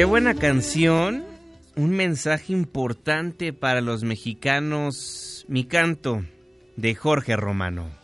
Qué buena canción, un mensaje importante para los mexicanos, mi canto de Jorge Romano.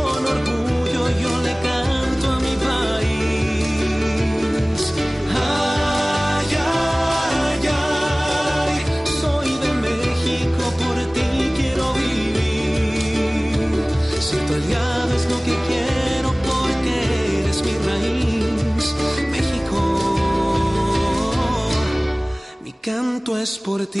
Es por ti.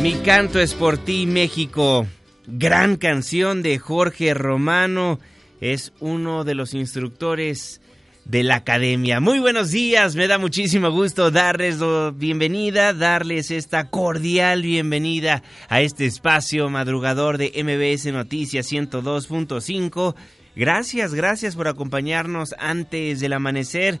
Mi canto es por ti, México. Gran canción de Jorge Romano. Es uno de los instructores de la academia. Muy buenos días, me da muchísimo gusto darles la bienvenida, darles esta cordial bienvenida a este espacio madrugador de MBS Noticias 102.5. Gracias, gracias por acompañarnos antes del amanecer.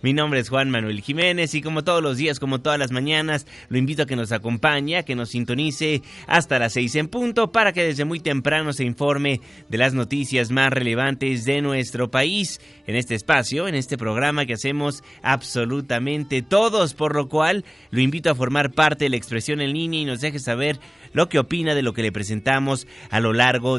Mi nombre es Juan Manuel Jiménez y como todos los días, como todas las mañanas, lo invito a que nos acompañe, que nos sintonice hasta las seis en punto para que desde muy temprano se informe de las noticias más relevantes de nuestro país en este espacio, en este programa que hacemos absolutamente todos, por lo cual lo invito a formar parte de la expresión en línea y nos deje saber lo que opina de lo que le presentamos a lo largo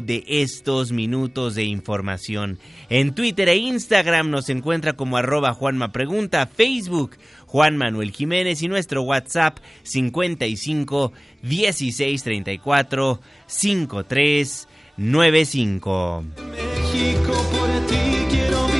de estos minutos de información. En Twitter e Instagram nos encuentra como arroba Juanma Pregunta, Facebook Juan Manuel Jiménez y nuestro WhatsApp 55 16 34 53 95. México, por ti quiero.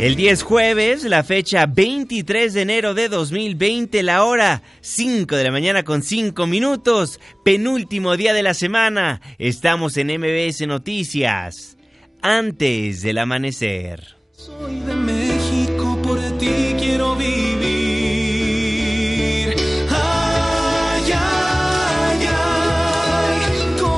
El 10 jueves, la fecha 23 de enero de 2020, la hora 5 de la mañana con 5 minutos, penúltimo día de la semana. Estamos en MBS Noticias, antes del amanecer. Soy de México, por ti quiero vivir.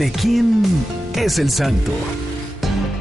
¿De quién es el santo?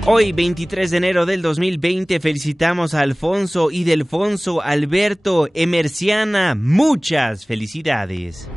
Hoy, 23 de enero del 2020, felicitamos a Alfonso y Delfonso Alberto Emerciana. Muchas felicidades.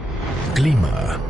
Clima.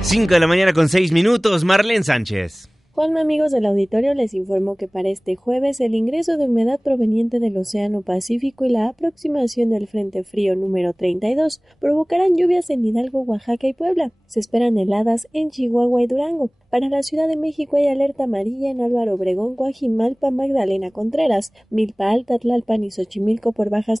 5 de la mañana con 6 minutos, Marlene Sánchez. Juanma, amigos del auditorio, les informo que para este jueves el ingreso de humedad proveniente del Océano Pacífico y la aproximación del Frente Frío número 32 provocarán lluvias en Hidalgo, Oaxaca y Puebla. Se esperan heladas en Chihuahua y Durango. Para la Ciudad de México hay alerta amarilla en Álvaro Obregón, Guajimalpa, Magdalena Contreras, Milpa Alta, Tlalpan y Xochimilco por bajas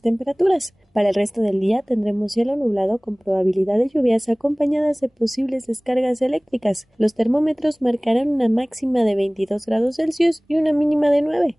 temperaturas. Para el resto del día tendremos cielo nublado con probabilidad de lluvias acompañadas de posibles descargas eléctricas. Los termómetros marcarán una máxima de 22 grados Celsius y una mínima de 9.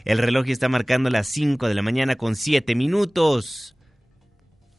El reloj está marcando las 5 de la mañana con 7 minutos.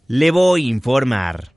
Le voy a informar.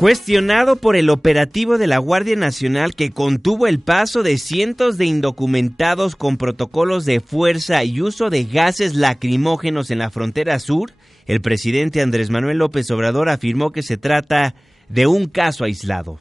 Cuestionado por el operativo de la Guardia Nacional que contuvo el paso de cientos de indocumentados con protocolos de fuerza y uso de gases lacrimógenos en la frontera sur, el presidente Andrés Manuel López Obrador afirmó que se trata de un caso aislado.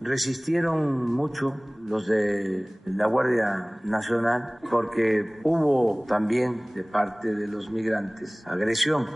Resistieron mucho los de la Guardia Nacional porque hubo también de parte de los migrantes agresión,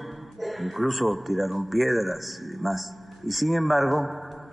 incluso tiraron piedras y demás. Y sin embargo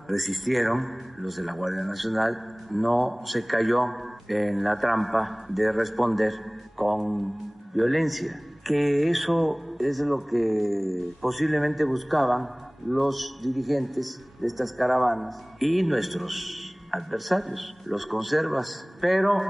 resistieron los de la Guardia Nacional, no se cayó en la trampa de responder con violencia, que eso es lo que posiblemente buscaban los dirigentes de estas caravanas y nuestros adversarios, los conservas, pero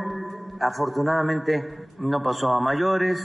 afortunadamente no pasó a mayores,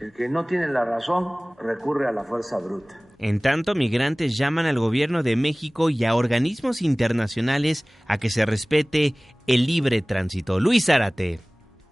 el que no tiene la razón recurre a la fuerza bruta. En tanto, migrantes llaman al gobierno de México y a organismos internacionales a que se respete el libre tránsito. Luis Zárate.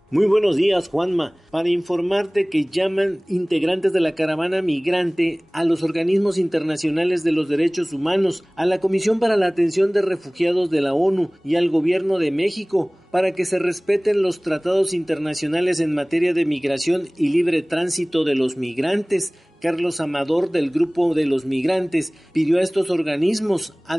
Muy buenos días, Juanma. Para informarte que llaman integrantes de la caravana migrante a los organismos internacionales de los derechos humanos, a la Comisión para la Atención de Refugiados de la ONU y al Gobierno de México para que se respeten los tratados internacionales en materia de migración y libre tránsito de los migrantes, Carlos Amador del Grupo de los Migrantes pidió a estos organismos a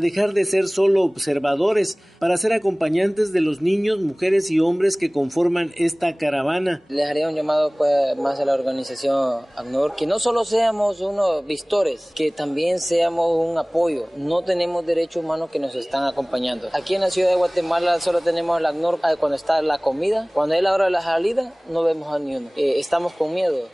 dejar de ser solo observadores para ser acompañantes de los niños, mujeres y hombres que conforman esta caravana. Les haría un llamado pues, más a la organización ACNUR que no solo seamos unos vistores, que también seamos un apoyo. No tenemos derechos humanos que nos están acompañando. Aquí en la ciudad de Guatemala solo tenemos la ACNUR cuando está la comida, cuando es la hora de la salida no vemos a ni uno. Eh, estamos con miedo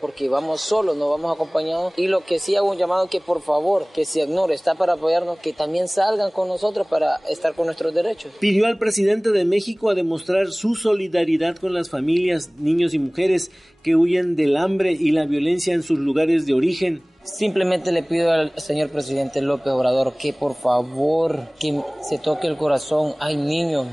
porque vamos solos, no vamos acompañados y lo que sí hago un llamado que por favor, que si ACNUR está para apoyarnos, que también salgan con nosotros para estar con nuestros derechos. Pidió al presidente de México a demostrar su solidaridad con las familias, niños y mujeres que huyen del hambre y la violencia en sus lugares de origen. Simplemente le pido al señor presidente López Obrador que por favor que se toque el corazón. Hay niños,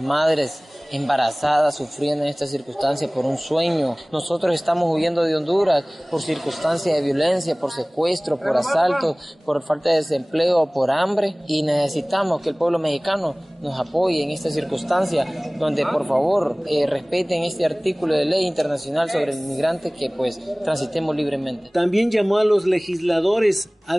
madres, embarazadas sufriendo en esta circunstancia por un sueño. Nosotros estamos huyendo de Honduras por circunstancias de violencia, por secuestro, por asalto, por falta de desempleo, por hambre y necesitamos que el pueblo mexicano nos apoye en esta circunstancia donde por favor eh, respeten este artículo de ley internacional sobre el inmigrante que pues transitemos libremente. También llamó a los legisladores a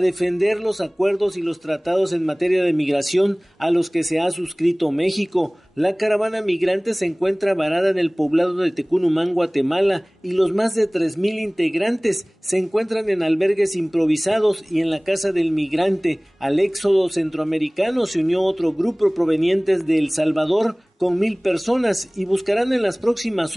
defender los acuerdos y los tratados en materia de migración a los que se ha suscrito México la caravana migrante se encuentra varada en el poblado de Tecunumán, Guatemala, y los más de 3.000 integrantes se encuentran en albergues improvisados y en la casa del migrante. Al éxodo centroamericano se unió otro grupo provenientes de El Salvador con mil personas y buscarán en las próximas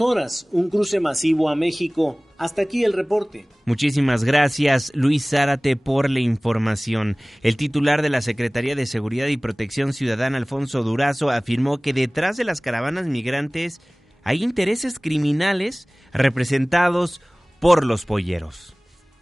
horas un cruce masivo a México. Hasta aquí el reporte. Muchísimas gracias, Luis Zárate, por la información. El titular de la Secretaría de Seguridad y Protección Ciudadana, Alfonso Durazo, afirmó que detrás de las caravanas migrantes hay intereses criminales representados por los polleros.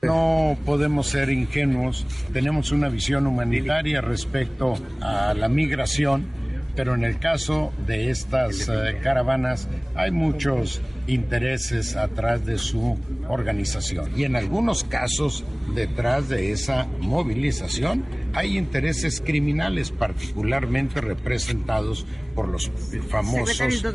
No podemos ser ingenuos, tenemos una visión humanitaria respecto a la migración pero en el caso de estas eh, caravanas hay muchos intereses atrás de su organización. Y en algunos casos detrás de esa movilización hay intereses criminales particularmente representados por los famosos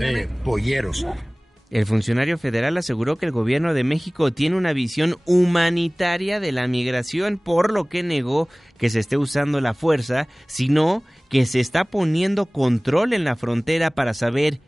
eh, polleros. El funcionario federal aseguró que el gobierno de México tiene una visión humanitaria de la migración, por lo que negó que se esté usando la fuerza, sino que se está poniendo control en la frontera para saber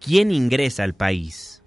quién ingresa al país.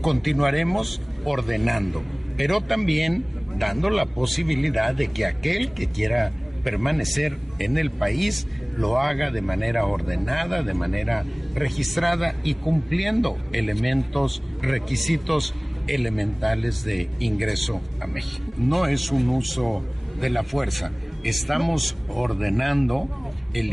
Continuaremos ordenando, pero también dando la posibilidad de que aquel que quiera permanecer en el país lo haga de manera ordenada, de manera registrada y cumpliendo elementos, requisitos elementales de ingreso a México. No es un uso de la fuerza, estamos ordenando el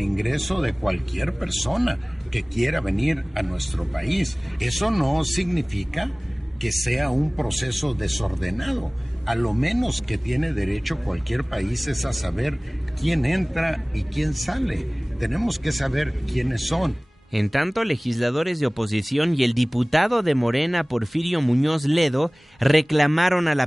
ingreso de cualquier persona que quiera venir a nuestro país. Eso no significa que sea un proceso desordenado. A lo menos que tiene derecho cualquier país es a saber quién entra y quién sale. Tenemos que saber quiénes son. En tanto, legisladores de oposición y el diputado de Morena, Porfirio Muñoz Ledo, reclamaron a la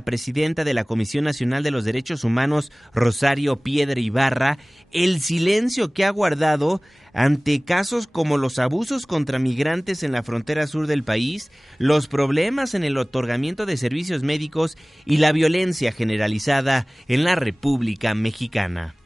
presidenta de la Comisión Nacional de los Derechos Humanos, Rosario Piedra Ibarra, el silencio que ha guardado ante casos como los abusos contra migrantes en la frontera sur del país, los problemas en el otorgamiento de servicios médicos y la violencia generalizada en la República Mexicana.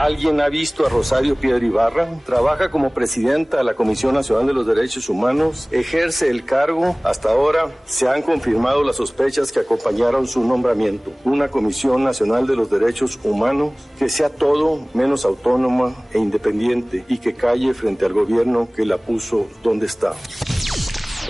¿Alguien ha visto a Rosario Piedra Ibarra? Trabaja como presidenta de la Comisión Nacional de los Derechos Humanos, ejerce el cargo. Hasta ahora se han confirmado las sospechas que acompañaron su nombramiento. Una Comisión Nacional de los Derechos Humanos que sea todo menos autónoma e independiente y que calle frente al gobierno que la puso donde está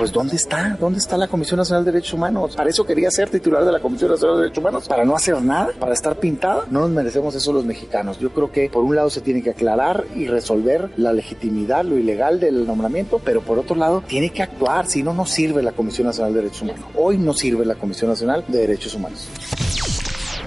pues ¿dónde está? ¿Dónde está la Comisión Nacional de Derechos Humanos? Para eso quería ser titular de la Comisión Nacional de Derechos Humanos, para no hacer nada, para estar pintada. No nos merecemos eso los mexicanos. Yo creo que por un lado se tiene que aclarar y resolver la legitimidad, lo ilegal del nombramiento, pero por otro lado tiene que actuar, si no, no sirve la Comisión Nacional de Derechos Humanos. Hoy no sirve la Comisión Nacional de Derechos Humanos.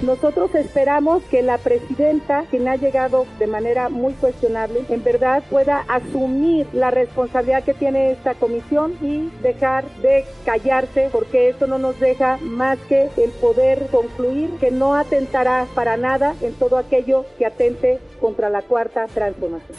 Nosotros esperamos que la presidenta, quien ha llegado de manera muy cuestionable, en verdad pueda asumir la responsabilidad que tiene esta comisión y dejar de callarse, porque eso no nos deja más que el poder concluir que no atentará para nada en todo aquello que atente contra la cuarta transformación.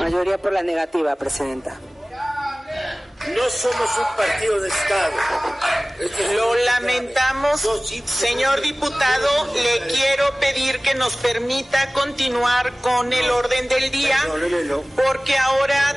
Mayoría por la negativa, presidenta. No somos un partido de Estado. Lo lamentamos, señor diputado. Le quiero pedir que nos permita continuar con el orden del día, porque ahora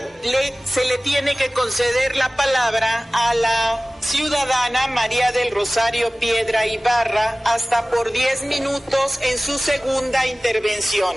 se le tiene que conceder la palabra a la ciudadana María del Rosario Piedra Ibarra hasta por 10 minutos en su segunda intervención.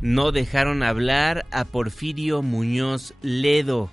No dejaron hablar a Porfirio Muñoz Ledo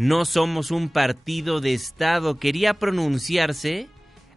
no somos un partido de Estado. Quería pronunciarse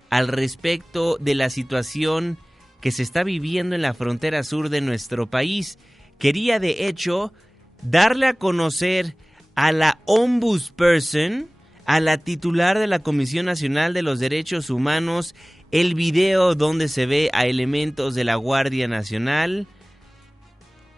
al respecto de la situación que se está viviendo en la frontera sur de nuestro país. Quería, de hecho, darle a conocer a la ombudsperson, a la titular de la Comisión Nacional de los Derechos Humanos, el video donde se ve a elementos de la Guardia Nacional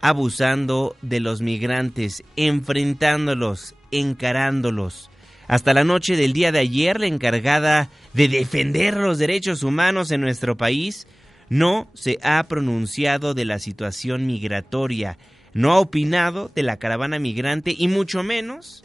abusando de los migrantes, enfrentándolos, encarándolos. Hasta la noche del día de ayer, la encargada de defender los derechos humanos en nuestro país no se ha pronunciado de la situación migratoria, no ha opinado de la caravana migrante y mucho menos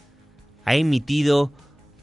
ha emitido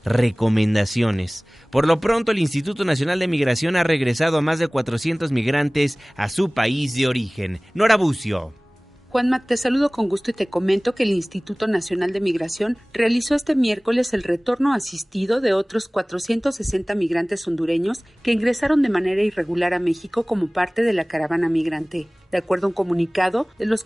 recomendaciones. Por lo pronto, el Instituto Nacional de Migración ha regresado a más de 400 migrantes a su país de origen. Nora Bucio. Juanma, te saludo con gusto y te comento que el Instituto Nacional de Migración realizó este miércoles el retorno asistido de otros 460 migrantes hondureños que ingresaron de manera irregular a México como parte de la caravana migrante. De acuerdo a un comunicado, de los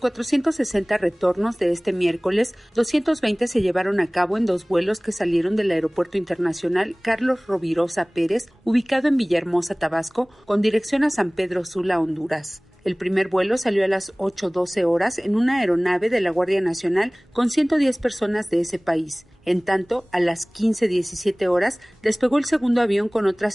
460 retornos de este miércoles, 220 se llevaron a cabo en dos vuelos que salieron del Aeropuerto Internacional Carlos Rovirosa Pérez, ubicado en Villahermosa, Tabasco, con dirección a San Pedro Sula, Honduras. El primer vuelo salió a las 8.12 horas en una aeronave de la Guardia Nacional con 110 personas de ese país. En tanto, a las 15.17 horas despegó el segundo avión con otras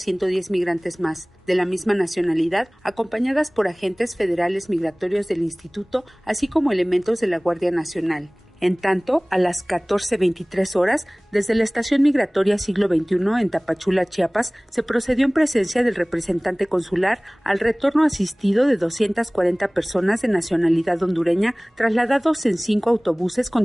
110 migrantes más, de la misma nacionalidad, acompañadas por agentes federales migratorios del Instituto, así como elementos de la Guardia Nacional. En tanto, a las 14.23 horas, desde la estación migratoria siglo XXI en Tapachula, Chiapas, se procedió en presencia del representante consular al retorno asistido de 240 personas de nacionalidad hondureña trasladados en cinco autobuses con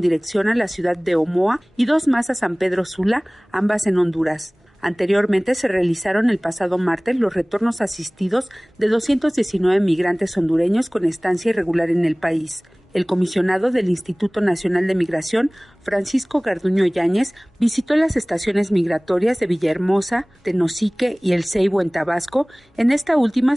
dirección a la ciudad de Omoa y dos más a San Pedro Sula, ambas en Honduras. Anteriormente se realizaron el pasado martes los retornos asistidos de 219 migrantes hondureños con estancia irregular en el país. El comisionado del Instituto Nacional de Migración, Francisco Garduño Yáñez, visitó las estaciones migratorias de Villahermosa, Tenosique y El Ceibo en Tabasco. En esta última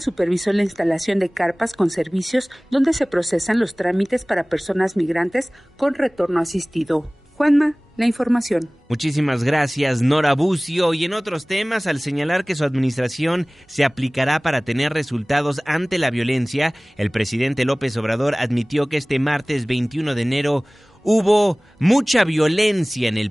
supervisó la instalación de carpas con servicios donde se procesan los trámites para personas migrantes con retorno asistido. Juanma, la información. Muchísimas gracias, Nora Bucio. Y en otros temas, al señalar que su administración se aplicará para tener resultados ante la violencia, el presidente López Obrador admitió que este martes 21 de enero hubo mucha violencia en el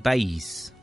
país.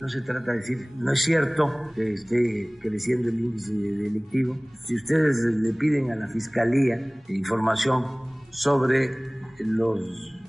No se trata de decir, no es cierto que esté creciendo el índice delictivo. Si ustedes le piden a la Fiscalía información sobre los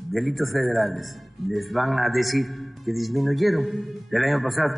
delitos federales les van a decir que disminuyeron del año pasado.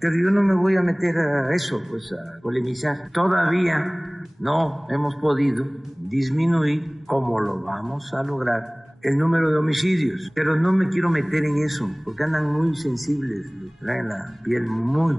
Pero yo no me voy a meter a eso, pues a polemizar. Todavía no hemos podido disminuir como lo vamos a lograr el número de homicidios. Pero no me quiero meter en eso, porque andan muy sensibles, traen la piel muy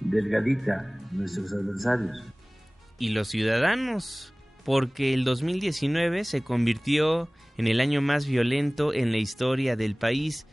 delgadita nuestros adversarios. Y los ciudadanos, porque el 2019 se convirtió en el año más violento en la historia del país.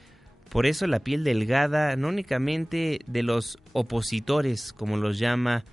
Por eso la piel delgada, no únicamente de los opositores, como los llama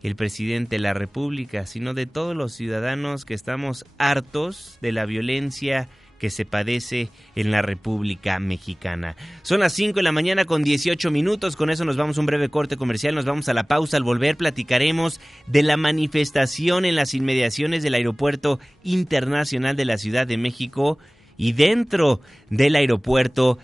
el presidente de la República, sino de todos los ciudadanos que estamos hartos de la violencia que se padece en la República Mexicana. Son las 5 de la mañana con 18 minutos, con eso nos vamos a un breve corte comercial, nos vamos a la pausa, al volver platicaremos de la manifestación en las inmediaciones del Aeropuerto Internacional de la Ciudad de México y dentro del aeropuerto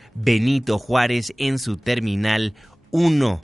Benito Juárez en su terminal 1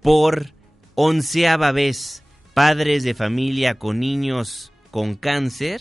por onceava vez. Padres de familia con niños con cáncer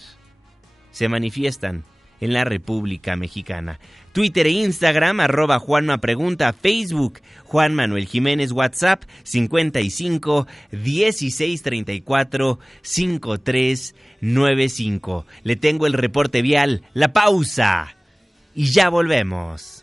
se manifiestan en la República Mexicana. Twitter e Instagram, arroba Juanma Pregunta, Facebook, Juan Manuel Jiménez, WhatsApp, 55 16 34 53 95. Le tengo el reporte vial, la pausa y ya volvemos.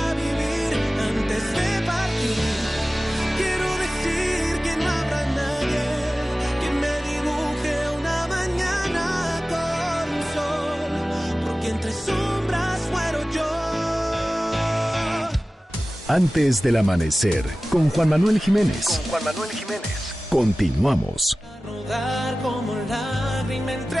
Antes del amanecer, con Juan Manuel Jiménez. Con Juan Manuel Jiménez. Continuamos. Rodar como lágrima entre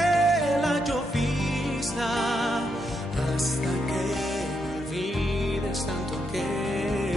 la llovizna hasta que olvides tanto que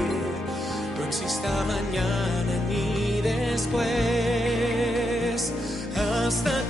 no exista mañana ni después hasta que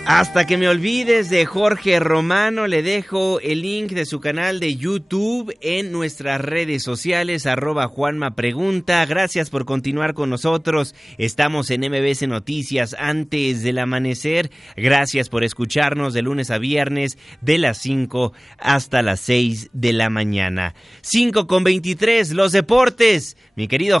hasta que me olvides de Jorge Romano, le dejo el link de su canal de YouTube en nuestras redes sociales, arroba Juanma Pregunta. Gracias por continuar con nosotros. Estamos en MBC Noticias antes del amanecer. Gracias por escucharnos de lunes a viernes de las 5 hasta las 6 de la mañana. 5 con 23, los deportes. Mi querido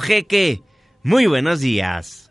Jeque, muy buenos días.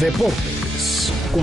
Deportes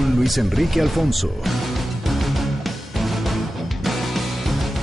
Luis Enrique Alfonso.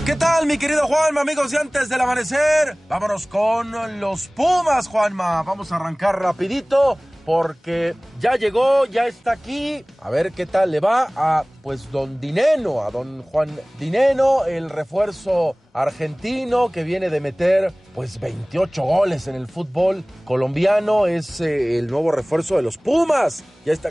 ¿Qué tal, mi querido Juanma, amigos? Y antes del amanecer, vámonos con los Pumas, Juanma. Vamos a arrancar rapidito porque ya llegó, ya está aquí. A ver qué tal le va a pues don Dineno, a don Juan Dineno, el refuerzo argentino que viene de meter pues 28 goles en el fútbol colombiano, es eh, el nuevo refuerzo de los Pumas, ya está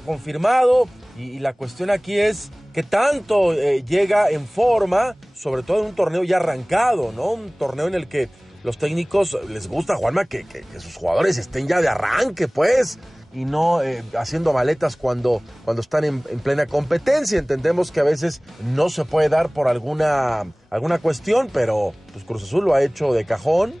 confirmado y, la cuestión aquí es que tanto eh, llega en forma, sobre todo en un torneo ya arrancado, ¿no? Un torneo en el que los técnicos les gusta, Juanma, que, que sus jugadores estén ya de arranque, pues y no eh, haciendo maletas cuando, cuando están en, plena competencia. Entendemos que a veces no se puede dar por alguna, alguna cuestión, pero pues Cruz Azul lo ha hecho de cajón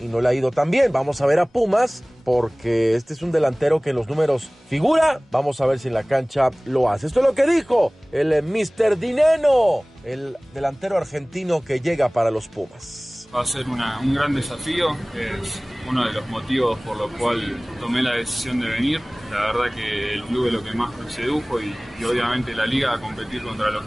y no le ha ido tan bien. Vamos a ver a Pumas porque este es un delantero que en los números figura. Vamos a ver si en la cancha lo hace. Esto es lo que dijo el eh, Mr. Dineno, el delantero argentino que llega para los Pumas. Va a ser un gran desafío, es uno de los motivos por los cual tomé la decisión de venir. La verdad que el club es lo que más me sedujo y, obviamente la liga a competir contra los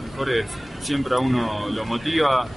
mejores siempre a uno lo motiva,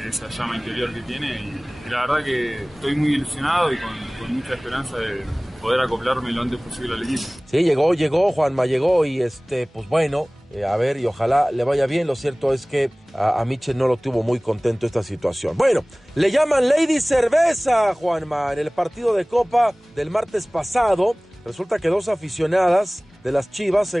esa llama interior que tiene y, la verdad que estoy muy ilusionado y con, mucha esperanza de poder acoplarme lo antes posible al equipo. Sí, llegó, llegó, Juanma llegó y este, pues bueno, eh, a ver y ojalá le vaya bien. Lo cierto es que a, a Michel no lo tuvo muy contento esta situación. Bueno, le llaman Lady Cerveza, Juanma, en el partido de Copa del martes pasado. Resulta que dos aficionadas de las Chivas se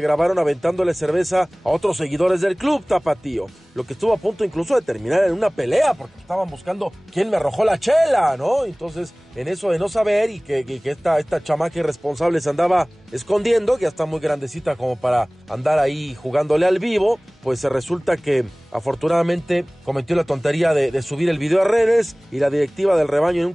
grabaron aventándole cerveza a otros seguidores del club tapatío, lo que estuvo a punto incluso de terminar en una pelea porque estaban buscando quién me arrojó la chela, ¿no? Entonces, en eso de no saber y que, que esta, esta chamaca irresponsable se andaba escondiendo, que ya está muy grandecita como para andar ahí jugándole al vivo, pues se resulta que afortunadamente cometió la tontería de, subir el video a redes y la directiva del rebaño en un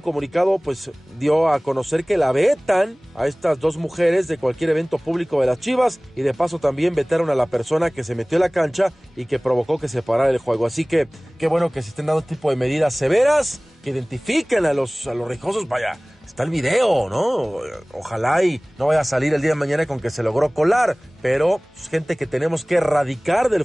comunicado pues dio a conocer que la vetan a estas dos mujeres de cualquier evento público de las Chivas y de paso también vetaron a la persona que se metió a la cancha y que provocó que se parara el juego. Así que qué bueno que se estén dando este tipo de medidas severas que identifiquen a los, a los rijosos, vaya, está el video, ¿no? Ojalá y no vaya a salir el día de mañana con que se logró colar, pero es gente que tenemos que erradicar del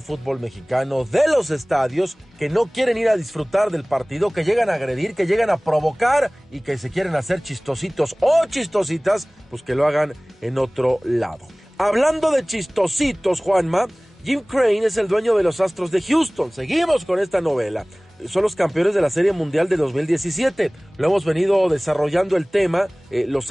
fútbol mexicano, de los estadios, que no quieren ir a disfrutar del partido, que llegan a agredir, que llegan a provocar y que se quieren hacer chistositos o chistositas, pues que lo hagan en otro lado. Hablando de chistositos, Juanma, Jim Crane es el dueño de los Astros de Houston. Seguimos con esta novela son los campeones de la Serie Mundial de 2017. Lo hemos venido desarrollando el tema, eh, los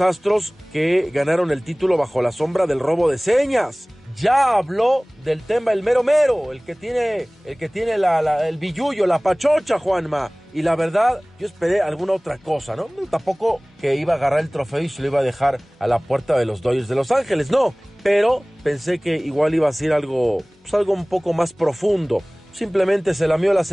Astros que ganaron el título bajo la sombra del robo de señas. Ya habló del tema el mero mero, el que tiene, el que tiene la, el billullo, la pachocha, Juanma. Y la verdad, yo esperé alguna otra cosa, ¿no? Tampoco que iba a agarrar el trofeo y se lo iba a dejar a la puerta de los Dodgers de Los Ángeles, no. Pero pensé que igual iba a ser algo, pues algo un poco más profundo. Simplemente se lamió las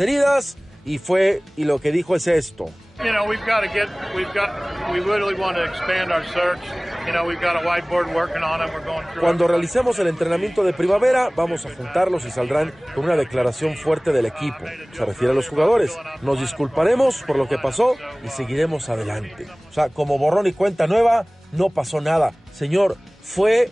heridas, y fue y lo que dijo es esto. You know, we've got to get, we've got, we really want to expand our search. You know, we've got a whiteboard working on it. We're going through. Cuando realicemos el entrenamiento de primavera, vamos a juntarlos y saldrán con una declaración fuerte del equipo. Se refiere a los jugadores. Nos disculparemos por lo que pasó y seguiremos adelante. O sea, como borrón y cuenta nueva, no pasó nada. Señor, fue,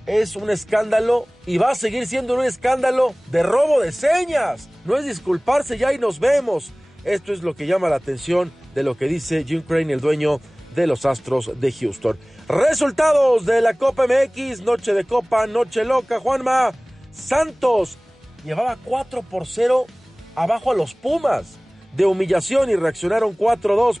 es un escándalo y va a seguir siendo un escándalo de robo de señas. No es disculparse ya y nos vemos. Esto es lo que llama la atención de lo que dice Jim Crane, el dueño de los Astros de Houston. Resultados de la Copa MX, noche de Copa, noche loca, Juanma. Santos llevaba 4 por 0 abajo a los Pumas de humillación y reaccionaron 4-2,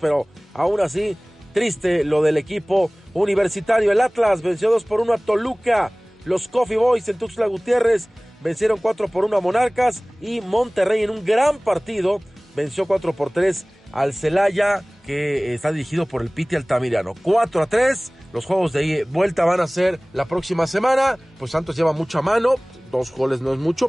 pero aún así triste lo del equipo universitario. El Atlas venció 2 por 1 a Toluca. Los Coffee Boys en Tuxtla Gutiérrez vencieron 4 por 1 a Monarcas y Monterrey en un gran partido venció 4 por 3 al Celaya, que está dirigido por el Piti Altamirano. 4 a 3. Los juegos de vuelta van a ser la próxima semana. Pues Santos lleva mucha mano. Dos goles no es mucho,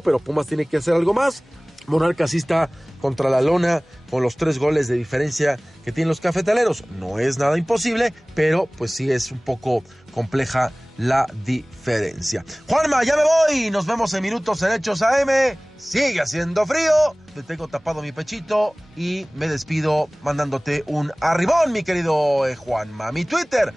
pero Pumas tiene que hacer algo más. Monarcas sí está contra la lona con los tres goles de diferencia que tienen los cafetaleros. No es nada imposible, pero pues sí es un poco compleja la diferencia. Juanma, ya me voy. Nos vemos en minutos en Hechos AM. Sigue haciendo frío. Te tengo tapado mi pechito y me despido mandándote un arribón, mi querido eh, Juanma. Mi Twitter,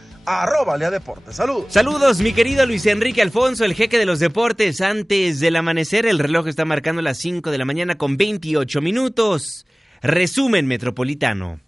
arroba Lea Deportes. Saludos. Saludos, mi querido Luis Enrique Alfonso, el jeque de los deportes. Antes del amanecer, el reloj está marcando las 5 de la mañana con 28 minutos. Resumen metropolitano.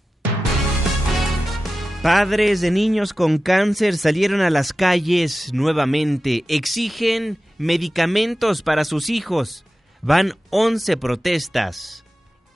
Padres de niños con cáncer salieron a las calles nuevamente. Exigen medicamentos para sus hijos. Van 11 protestas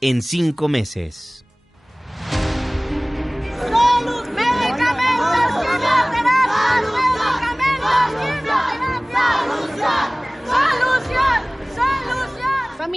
en 5 meses.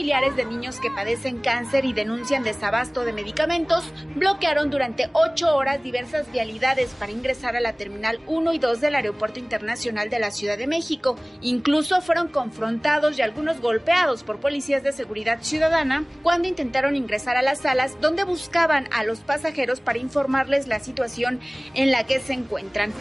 Familiares de niños que padecen cáncer y denuncian desabasto de medicamentos bloquearon durante ocho horas diversas vialidades para ingresar a la Terminal 1 y 2 del Aeropuerto Internacional de la Ciudad de México. Incluso fueron confrontados y algunos golpeados por policías de seguridad ciudadana cuando intentaron ingresar a las salas donde buscaban a los pasajeros para informarles la situación en la que se encuentran.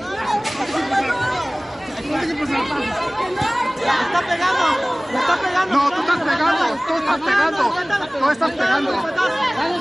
está pegando! está pegando! ¡No, tú estás pegando! ¡Tú estás pegando! ¡Tú estás pegando!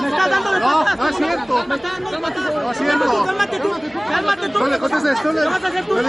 ¡Me estás dando de No, no es cierto. ¡Me estás dando de patadas! ¡No es cierto! ¡Cálmate tú! ¡Cálmate tú! ¡No le contestes! ¿Qué vas a hacer tú? ¿Qué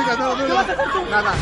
vas a hacer tú? Nada.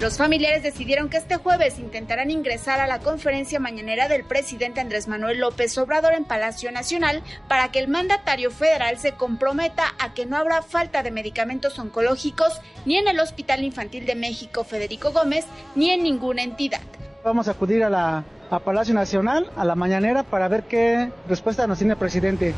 Los familiares decidieron que este jueves intentarán ingresar a la conferencia mañanera del presidente Andrés Manuel López Obrador en Palacio Nacional para que el mandatario federal se comprometa a que no habrá falta de medicamentos oncológicos ni en el Hospital Infantil de México Federico Gómez ni en ninguna entidad. Vamos a acudir a la a Palacio Nacional a la mañanera para ver qué respuesta nos tiene el presidente.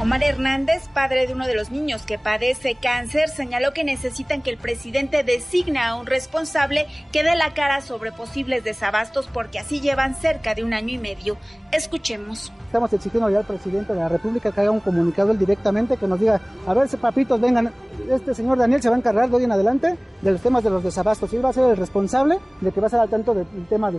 Omar Hernández, padre de uno de los niños que padece cáncer, señaló que necesitan que el presidente designe a un responsable que dé la cara sobre posibles desabastos porque así llevan cerca de un año y medio. Escuchemos. Estamos exigiendo al presidente de la República que haga un comunicado él directamente, que nos diga, a ver, papitos, vengan, este señor Daniel se va a encargar de hoy en adelante de los temas de los desabastos y él va a ser el responsable de que va a ser al tanto del tema de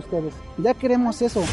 ustedes. Ya queremos eso.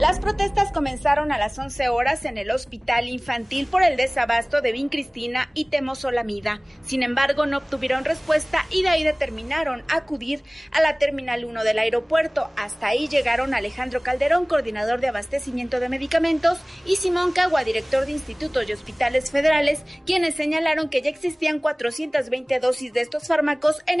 Las protestas comenzaron a las 11 horas en el hospital infantil por el desabasto de Vin Cristina y Temosolamida. Sin embargo, no obtuvieron respuesta y de ahí determinaron acudir a la Terminal 1 del aeropuerto. Hasta ahí llegaron Alejandro Calderón, coordinador de abastecimiento de medicamentos, y Simón Cagua, director de institutos y hospitales federales, quienes señalaron que ya existían 420 dosis de estos fármacos en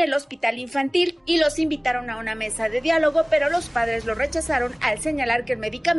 el hospital infantil y los invitaron a una mesa de diálogo, pero los padres lo rechazaron al señalar que el medicamento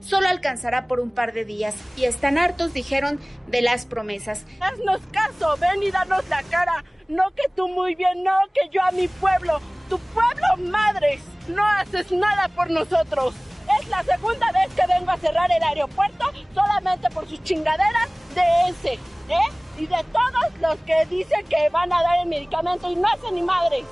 solo alcanzará por un par de días y están hartos, dijeron, de las promesas. Haznos caso, ven y danos la cara. No que tú muy bien, no que yo a mi pueblo. Tu pueblo, madres, no haces nada por nosotros. Es la segunda vez que vengo a cerrar el aeropuerto solamente por sus chingaderas de ese, ¿eh? Y de todos los que dicen que van a dar el medicamento y no hacen ni madre.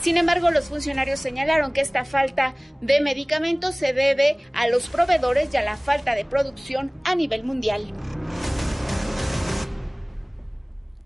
Sin embargo, los funcionarios señalaron que esta falta de medicamentos se debe a los proveedores y a la falta de producción a nivel mundial.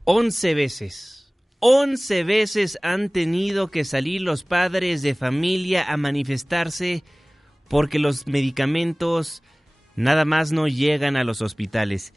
11 veces. 11 veces han tenido que salir los padres de familia a manifestarse porque los medicamentos nada más no llegan a los hospitales.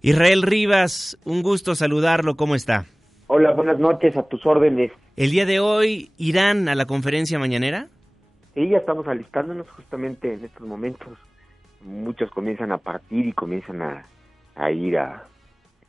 Israel Rivas, un gusto saludarlo, ¿cómo está? Hola, buenas noches, a tus órdenes. ¿El día de hoy irán a la conferencia mañanera? Sí, ya estamos alistándonos justamente en estos momentos. Muchos comienzan a partir y comienzan a, ir a,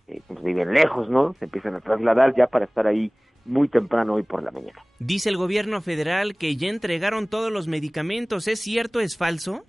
eh, pues viven lejos, ¿no? Se empiezan a trasladar ya para estar ahí muy temprano hoy por la mañana. Dice el gobierno federal que ya entregaron todos los medicamentos. ¿Es cierto? ¿Es falso?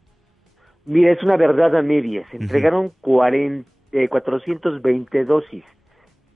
Mira, es una verdad a medias. Entregaron 40, 420 eh, dosis.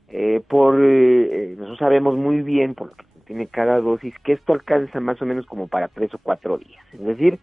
Eh, por eh, nosotros sabemos muy bien, por lo que tiene cada dosis, que esto alcanza más o menos como para tres o cuatro días. Es decir,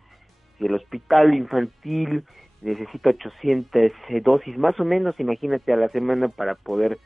si el hospital infantil necesita 800 dosis, más o menos, imagínate a la semana para poder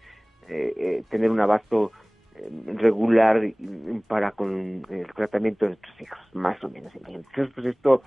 tener un abasto eh, regular para con el tratamiento de nuestros hijos, más o menos. Entonces, pues esto,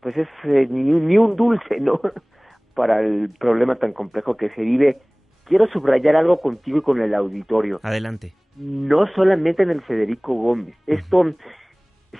pues es eh, ni, ni un dulce, ¿no? para el problema tan complejo que se vive. Quiero subrayar algo contigo y con el auditorio. Adelante. No solamente en el Federico Gómez. Esto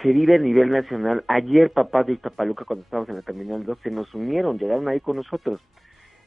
se vive a nivel nacional. Ayer, papás de Iztapaluca, cuando estábamos en la Terminal 2, se nos unieron, llegaron ahí con nosotros.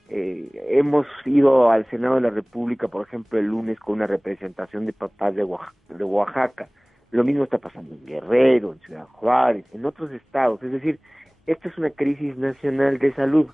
Eh, hemos ido al Senado de la República, por ejemplo, el lunes con una representación de papás de Oaxaca. Lo mismo está pasando en Guerrero, en Ciudad Juárez, en otros estados. Es decir, esta es una crisis nacional de salud.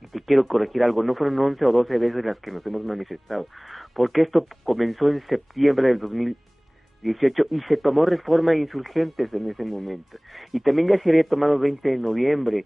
Y te quiero corregir algo, no fueron 11 o 12 veces las que nos hemos manifestado, porque esto comenzó en septiembre del 2018 y se tomó reforma insurgentes en ese momento. Y también ya se había tomado 20 de noviembre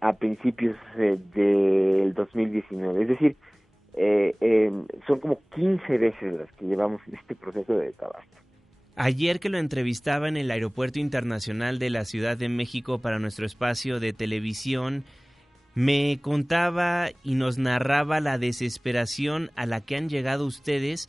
a principios eh, del 2019. Es decir, eh, em, son como 15 veces las que llevamos en este proceso de desabasto. Ayer que lo entrevistaba en el Aeropuerto Internacional de la Ciudad de México para nuestro espacio de televisión, me contaba y nos narraba la desesperación a la que han llegado ustedes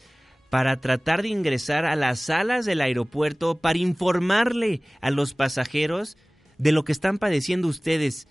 para tratar de ingresar a las salas del aeropuerto para informarle a los pasajeros de lo que están padeciendo ustedes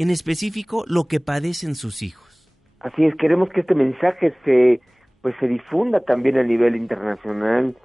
en específico lo que padecen sus hijos. Así es, queremos que este mensaje se pues se difunda también a nivel internacional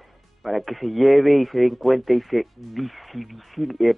para que se lleve y se den cuenta y se visibilice, eh,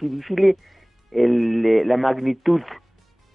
se, el, eh, la magnitud,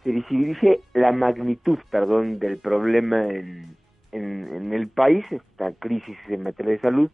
se visibilice la magnitud, perdón, del problema en, en, en el país, esta crisis en materia de salud,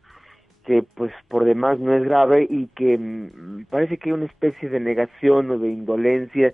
que pues por demás no es grave y que mm, parece que hay una especie de negación o de indolencia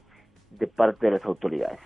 de parte de las autoridades.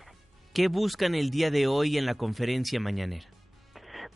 ¿Qué buscan el día de hoy en la conferencia mañanera?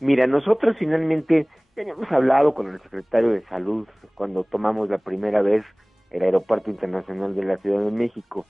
Mira, nosotros finalmente teníamos hablado con el secretario de Salud cuando tomamos la primera vez el Aeropuerto Internacional de la Ciudad de México.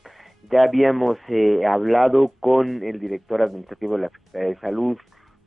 Ya habíamos eh, hablado con el director administrativo de la Secretaría de Salud,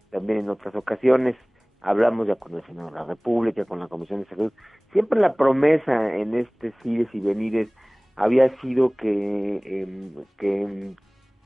también en otras ocasiones hablamos ya con el Senado de la República, con la Comisión de Salud, siempre la promesa en este CIDES y venires había sido que, em, que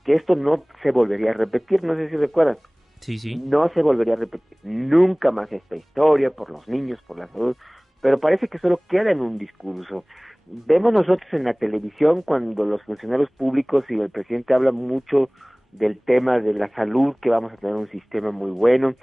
que esto no se volvería a repetir, no sé si recuerdan. Sí, sí. No se volvería a repetir nunca más esta historia por los niños, por la salud, pero parece que solo queda en un discurso. Vemos nosotros en la televisión cuando los funcionarios públicos y el presidente hablan mucho del tema de la salud, que vamos a tener un sistema muy bueno,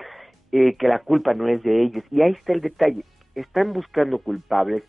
eh, que la culpa no es de ellos. Y ahí está el detalle, están buscando culpables,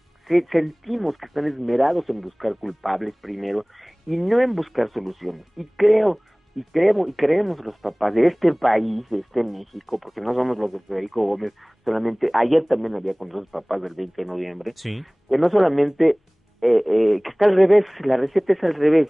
sentimos que están esmerados en buscar culpables primero y no en buscar soluciones. Y creo y creemos y creemos los papás de este país, de este México, porque no somos los de Federico Gómez, solamente ayer también había con los papás del 20 de noviembre, que no solamente eh, eh, que está al revés, la receta es al revés.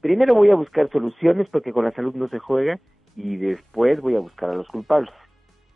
Primero voy a buscar soluciones porque con la salud no se juega y después voy a buscar a los culpables.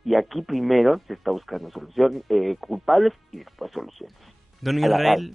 Y aquí primero se está buscando soluciones, eh, culpables y después soluciones. Don Israel,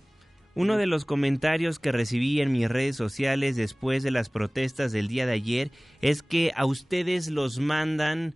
uno de los comentarios que recibí en mis redes sociales después de las protestas del día de ayer es que a ustedes los mandan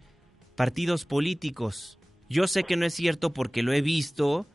partidos políticos. Yo sé que no es cierto porque lo he visto,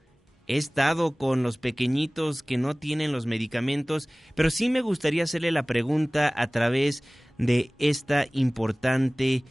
he estado con los pequeñitos que no tienen los medicamentos, pero sí me gustaría hacerle la pregunta a través de esta importante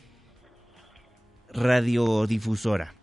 radiodifusora.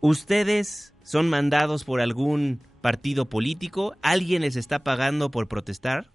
¿Ustedes son mandados por algún partido político? ¿Alguien les está pagando por protestar?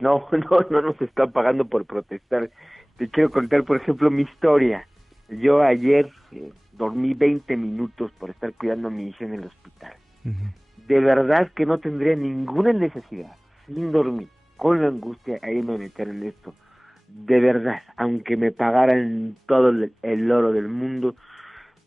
No, no, no nos está pagando por protestar. Te quiero contar, por ejemplo, mi historia. Yo ayer eh, dormí 20 minutos por estar cuidando a mi hija en el hospital. De verdad que no tendría ninguna necesidad, sin dormir, con la angustia, a irme a meter en esto. De verdad, aunque me pagaran todo el oro del mundo,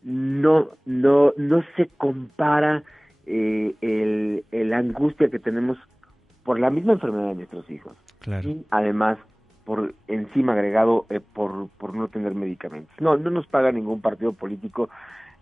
no, no, no se compara eh, el, el, angustia que tenemos por la misma enfermedad de nuestros hijos. Y además, por encima agregado, eh, por, por no tener medicamentos. No, no nos paga ningún partido político.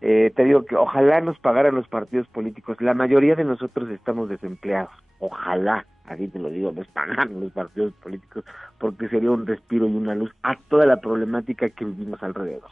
Eh, te digo que ojalá nos pagaran los partidos políticos. La mayoría de nosotros estamos desempleados. Ojalá, así te lo digo, nos pagaran los partidos políticos porque sería un respiro y una luz a toda la problemática que vivimos alrededor.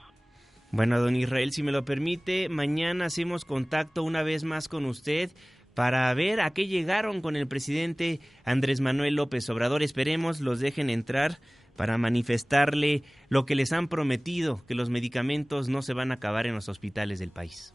Bueno, don Israel, si me lo permite, mañana hacemos contacto una vez más con usted para ver a qué llegaron con el presidente Andrés Manuel López Obrador. Esperemos los dejen entrar para manifestarle lo que les han prometido, que los medicamentos no se van a acabar en los hospitales del país.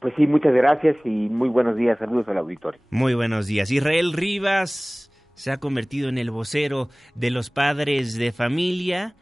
Pues sí, muchas gracias y muy buenos días. Saludos al auditorio. Muy buenos días. Israel Rivas se ha convertido en el vocero de los padres de familia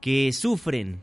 que sufren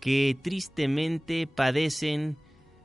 que tristemente padecen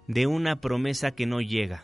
de una promesa que no llega.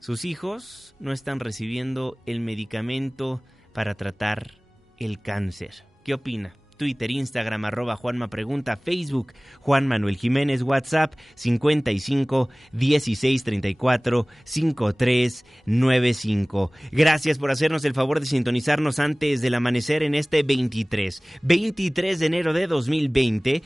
Sus hijos no están recibiendo el medicamento para tratar el cáncer. ¿Qué opina? Twitter, Instagram, arroba Juanma Pregunta, Facebook, Juan Manuel Jiménez, WhatsApp 55 16 34 53 95. Gracias por hacernos el favor de sintonizarnos antes del amanecer en este 23. 23 de enero de 2020.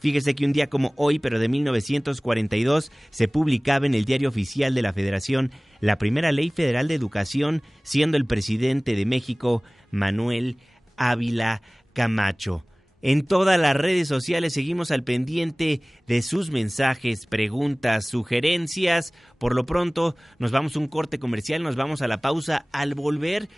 Fíjese que un día como hoy, pero de 1942, se publicaba en el Diario Oficial de la Federación la primera ley federal de educación, siendo el presidente de México Manuel Ávila Camacho. En todas las redes sociales seguimos al pendiente de sus mensajes, preguntas, sugerencias. Por lo pronto nos vamos a un corte comercial, nos vamos a la pausa. Al volver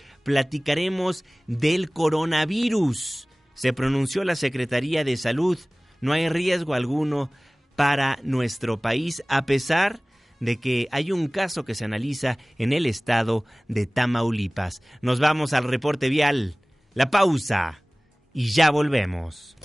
platicaremos del coronavirus. Se pronunció la Secretaría de Salud. No hay riesgo alguno para nuestro país a pesar de que hay un caso que se analiza en el estado de Tamaulipas. Nos vamos al reporte vial. La pausa y ya volvemos.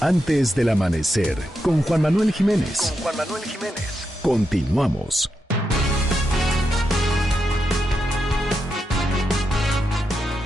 Antes del amanecer, con Juan Manuel Jiménez. Con Juan Manuel Jiménez. Continuamos.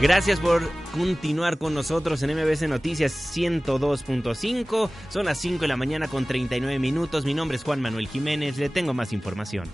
Gracias por continuar con nosotros en MBC Noticias 102.5. Son las 5 de la mañana con 39 minutos. Mi nombre es Juan Manuel Jiménez. Le tengo más información.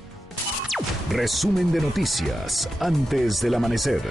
Resumen de noticias antes del amanecer.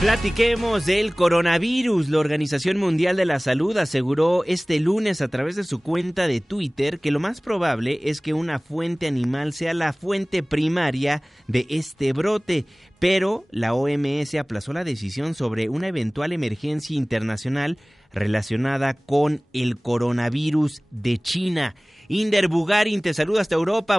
Platiquemos del coronavirus. La Organización Mundial de la Salud aseguró este lunes a través de su cuenta de Twitter que lo más probable es que una fuente animal sea la fuente primaria de este brote, pero la OMS aplazó la decisión sobre una eventual emergencia internacional relacionada con el coronavirus de China. Inder Bugarin te saluda hasta Europa.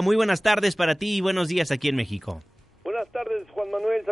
Muy buenas tardes para ti y buenos días aquí en México. Buenas tardes, Juan Manuel,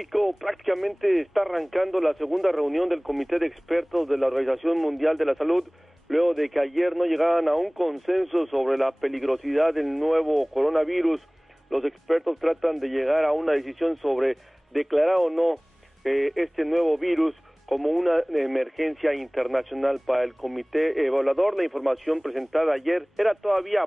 México. Prácticamente está arrancando la segunda reunión del Comité de Expertos de la Organización Mundial de la Salud, luego de que ayer no llegaran a un consenso sobre la peligrosidad del nuevo coronavirus. Los expertos tratan de llegar a una decisión sobre declarar o no eh, este nuevo virus como una emergencia internacional para el comité evaluador. La información presentada ayer era todavía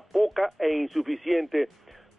poca e insuficiente.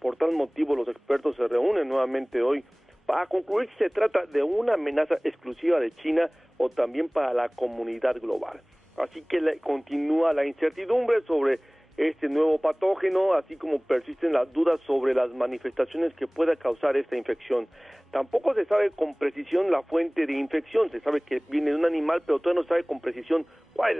Por tal motivo, los expertos se reúnen nuevamente hoy para concluir si se trata de una amenaza exclusiva de China o también para la comunidad global. Así que continúa la incertidumbre sobre este nuevo patógeno, así como persisten las dudas sobre las manifestaciones que pueda causar esta infección. Tampoco se sabe con precisión la fuente de infección, se sabe que viene de un animal, pero todavía no sabe con precisión cuál es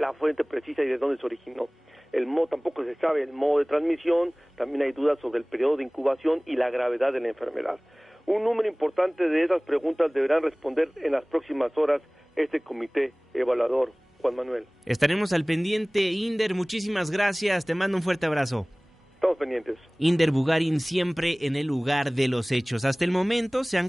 la fuente precisa y de dónde se originó. El modo tampoco se sabe el modo de transmisión, también hay dudas sobre el periodo de incubación y la gravedad de la enfermedad. Un número importante de esas preguntas deberán responder en las próximas horas este comité evaluador Juan Manuel. Estaremos al pendiente, Inder, muchísimas gracias, te mando un fuerte abrazo. Estamos pendientes. Inder Bugarin siempre en el lugar de los hechos. Hasta el momento se han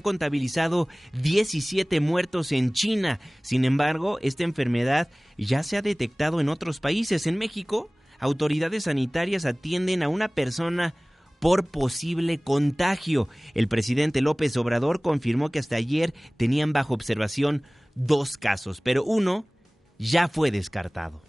contabilizado 17 muertos en China. Sin embargo, esta enfermedad ya se ha detectado en otros países. En México, autoridades sanitarias atienden a una persona por posible contagio. El presidente López Obrador confirmó que hasta ayer tenían bajo observación dos casos, pero uno ya fue descartado.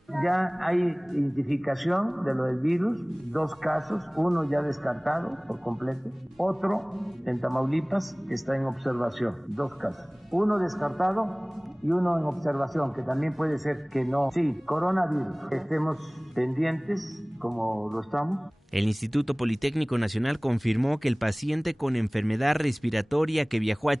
Ya hay identificación de lo del virus, dos casos, uno ya descartado por completo, otro en Tamaulipas que está en observación, dos casos. Uno descartado y uno en observación, que también puede ser que no. Sí, coronavirus. Estemos pendientes como lo estamos. El Instituto Politécnico Nacional confirmó que el paciente con enfermedad respiratoria que viajó a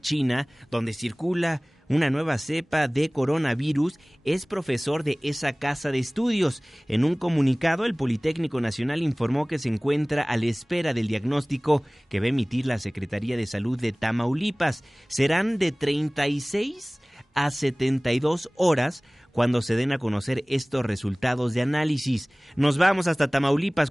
China, donde circula una nueva cepa de coronavirus, es profesor de esa casa de estudios. En un comunicado, el Politécnico Nacional informó que se encuentra a la espera del diagnóstico que va a emitir la Secretaría de Salud de Tamaulipas. Serán de 36 a 72 horas cuando se den a conocer estos resultados de análisis. Nos vamos hasta Tamaulipas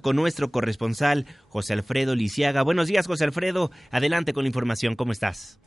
con nuestro corresponsal José Alfredo Lisiaga. Buenos días, José Alfredo. Adelante con la información. ¿Cómo estás?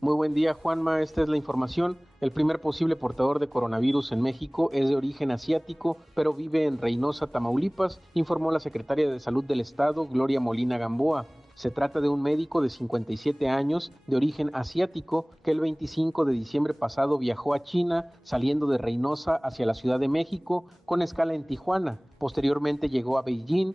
Muy buen día, Juanma. Esta es la información. El primer posible portador de coronavirus en México es de origen asiático, pero vive en Reynosa, Tamaulipas, informó la secretaria de Salud del Estado, Gloria Molina Gamboa. Se trata de un médico de 57 años de origen asiático que el 25 de diciembre pasado viajó a China saliendo de Reynosa hacia la Ciudad de México con escala en Tijuana. Posteriormente llegó a Beijing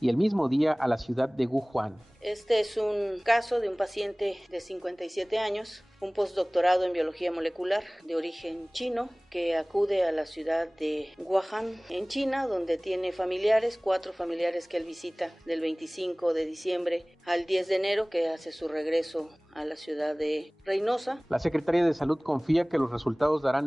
y el mismo día a la ciudad de Wuhan. Este es un caso de un paciente de 57 años, un postdoctorado en biología molecular de origen chino, que acude a la ciudad de Wuhan, en China, donde tiene familiares, cuatro familiares que él visita del 25 de diciembre al 10 de enero, que hace su regreso a la ciudad de Reynosa. La Secretaría de Salud confía que los resultados darán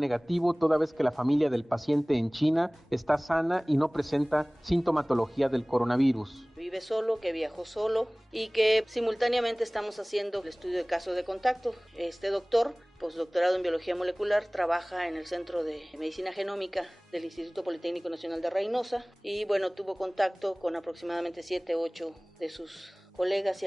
negativo toda vez que la familia del paciente en China está sana y no presenta sintomatología del coronavirus. Vive solo, que viajó solo y que simultáneamente estamos haciendo el estudio de caso de contacto. Este doctor, postdoctorado en biología molecular, trabaja en el Centro de Medicina Genómica del Instituto Politécnico Nacional de Reynosa y bueno, tuvo contacto con aproximadamente 7, 8 de sus colegas y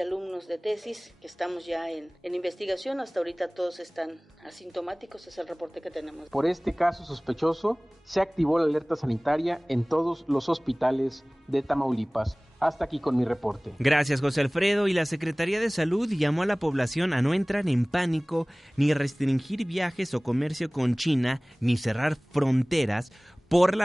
alumnos de tesis que estamos ya en, en, investigación. Hasta ahorita todos están asintomáticos, es el reporte que tenemos. Por este caso sospechoso, se activó la alerta sanitaria en todos los hospitales de Tamaulipas. Hasta aquí con mi reporte. Gracias, José Alfredo. Y la Secretaría de Salud llamó a la población a no entrar en pánico, ni restringir viajes o comercio con China, ni cerrar fronteras por la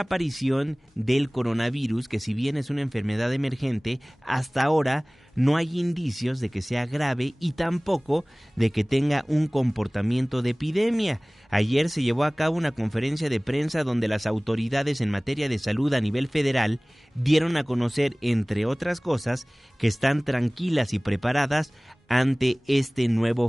aparición del coronavirus, que si bien es una enfermedad emergente, hasta ahora no hay indicios de que sea grave y tampoco de que tenga un comportamiento de epidemia. Ayer se llevó a cabo una conferencia de prensa donde las autoridades en materia de salud a nivel federal dieron a conocer, entre otras cosas, que están tranquilas y preparadas ante este nuevo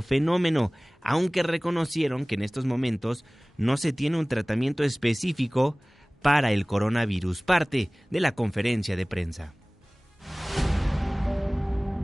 fenómeno, aunque reconocieron que en estos momentos no se tiene un tratamiento específico para el coronavirus, parte de la conferencia de prensa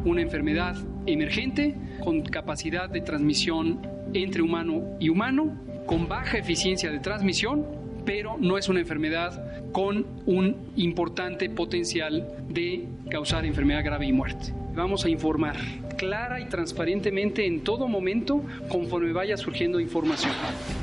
una enfermedad emergente con capacidad de transmisión entre humano y humano, con baja eficiencia de transmisión, pero no es una enfermedad con un importante potencial de causar enfermedad grave y muerte. Vamos a informar clara y transparentemente en todo momento conforme vaya surgiendo información.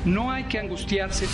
No hay que angustiarse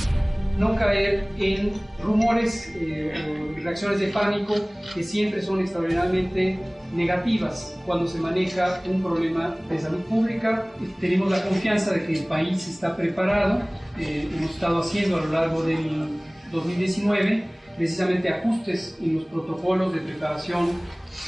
no caer en rumores eh, o reacciones de pánico que siempre son extraordinariamente negativas cuando se maneja un problema de salud pública. Tenemos la confianza de que el país está preparado. Eh, hemos estado haciendo a lo largo del 2019 precisamente ajustes en los protocolos de preparación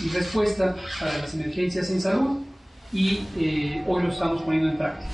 y respuesta para las emergencias en salud y eh, hoy lo estamos poniendo en práctica.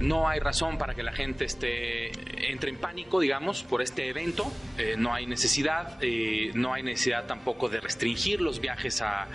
No hay razón para que la gente esté, entre en pánico, digamos, por este evento. Eh, no hay necesidad, eh, no hay necesidad tampoco de restringir los viajes a,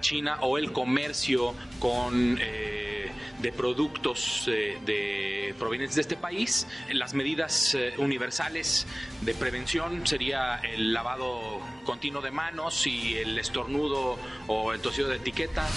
China o el comercio con eh, de productos de provenientes de este país. Las medidas universales de prevención sería el lavado continuo de manos y el estornudo o el tosido de etiqueta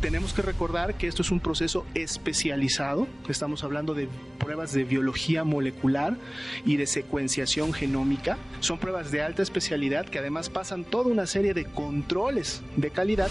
tenemos que recordar que esto es un proceso especializado. Estamos hablando de pruebas de biología molecular y de secuenciación genómica. Son pruebas de alta especialidad que además pasan toda una serie de controles de calidad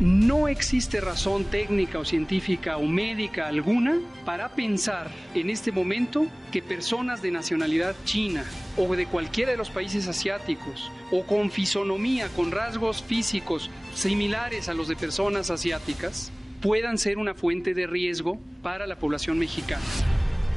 no existe razón técnica o científica o médica alguna para pensar en este momento que personas de nacionalidad china o de cualquiera de los países asiáticos o con fisonomía, con rasgos físicos similares a los de personas asiáticas puedan ser una fuente de riesgo para la población mexicana.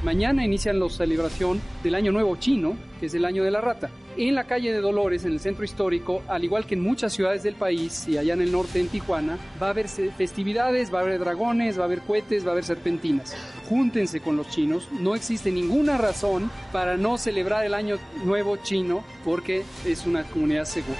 Mañana inician la celebración del Año Nuevo Chino, que es el Año de la Rata. En la calle de Dolores, en el centro histórico, al igual que en muchas ciudades del país y allá en el norte, en Tijuana, va a haber festividades, va a haber dragones, va a haber cohetes, va a haber serpentinas. Júntense con los chinos, no existe ninguna razón para no celebrar el Año Nuevo Chino porque es una comunidad segura.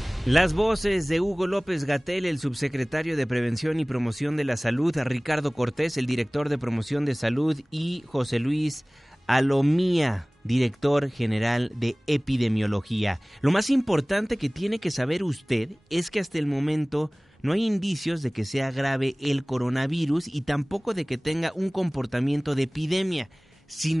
Las voces de Hugo López Gatel, el subsecretario de Prevención y Promoción de la Salud, Ricardo Cortés, el director de Promoción de Salud, y José Luis Alomía, director general de Epidemiología. Lo más importante que tiene que saber usted es que hasta el momento no hay indicios de que sea grave el coronavirus y tampoco de que tenga un comportamiento de epidemia. Sin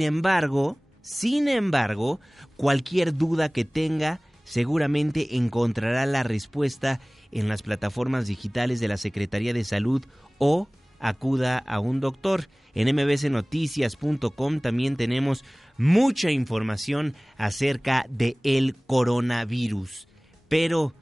embargo, sin embargo, cualquier duda que tenga seguramente encontrará la respuesta en las plataformas digitales de la Secretaría de Salud o acuda a un doctor. En mbcnoticias.com también tenemos mucha información acerca de el coronavirus. Pero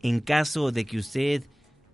en caso de que usted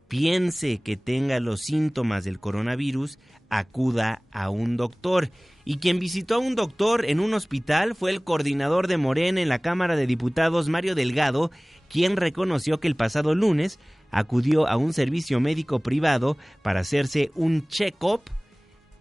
piense que tenga los síntomas del coronavirus, acuda a un doctor. Y quien visitó a un doctor en un hospital fue el coordinador de Morena en la Cámara de Diputados, Mario Delgado, quien reconoció que el pasado lunes acudió a un servicio médico privado para hacerse un check-up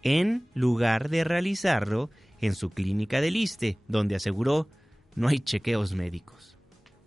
en lugar de realizarlo en su clínica del ISTE, donde aseguró no hay chequeos médicos.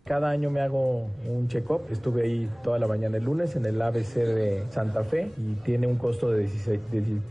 Cada año me hago un check-up. Estuve ahí toda la mañana el lunes en el ABC de Santa Fe y tiene un costo de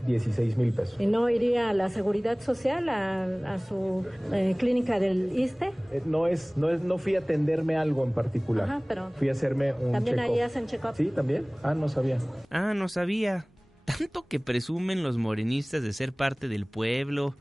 16 mil pesos. ¿Y no iría a la Seguridad Social, a, su eh, clínica del ISTE? Eh, no, es, no, es, no fui a atenderme algo en particular. Ajá, pero fui a hacerme un ¿También ahí hacen check-up? Sí, también. Ah, no sabía. Ah, no sabía. Tanto que presumen los morenistas de ser parte del pueblo.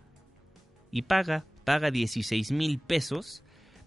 Y paga, paga 16 mil pesos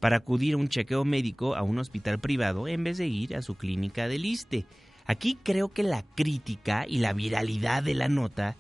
para acudir a un chequeo médico a un hospital privado en vez de ir a su clínica del ISTE. Aquí creo que la crítica y la viralidad de la nota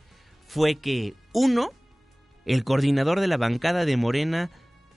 fue que, uno, el coordinador de la bancada de Morena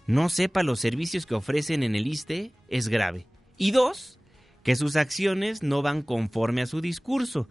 no sepa los servicios que ofrecen en el ISTE es grave. Y dos, que sus acciones no van conforme a su discurso.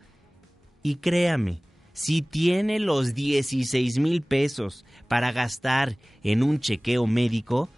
Y créame, si tiene los 16 mil pesos para gastar en un chequeo médico,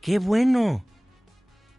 ¡Qué bueno!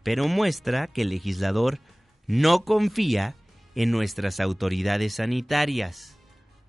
Pero muestra que el legislador no confía en nuestras autoridades sanitarias.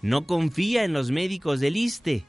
No confía en los médicos del ISTE.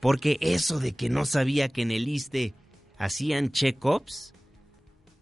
Porque eso de que no sabía que en el ISTE hacían check-ups,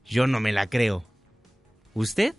yo no me la creo. ¿Usted?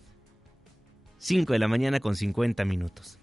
5 de la mañana con 50 minutos.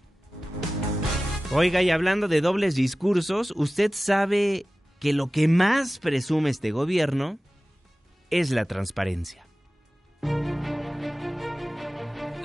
Oiga, y hablando de dobles discursos, usted sabe que lo que más presume este gobierno es la transparencia.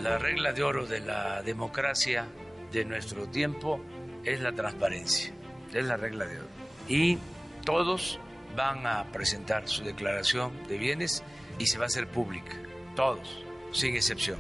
La regla de oro de la democracia de nuestro tiempo es la transparencia, es la regla de oro. Y todos van a presentar su declaración de bienes y se va a hacer pública, todos. sin excepción.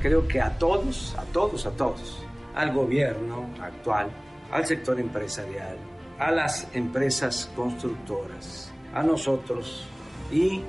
Creo que a todos, a todos, a todos, al gobierno actual, al sector empresarial, a las empresas constructoras, a nosotros y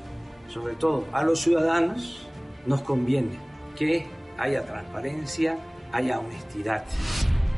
sobre todo a los ciudadanos, nos conviene que haya transparencia, haya honestidad.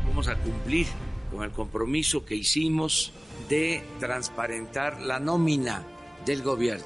Vamos a cumplir con el compromiso que hicimos de transparentar la nómina del gobierno.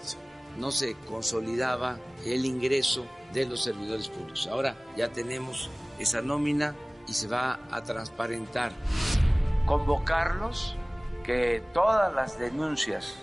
No se consolidaba el ingreso de los servidores públicos. Ahora ya tenemos esa nómina y se va a transparentar. Convocarlos que todas las denuncias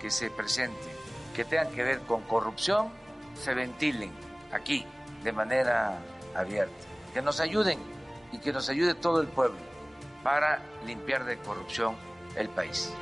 que se presenten, que tengan que ver con corrupción, se ventilen aquí de manera abierta. Que nos ayuden y que nos ayude todo el pueblo para limpiar de corrupción el país.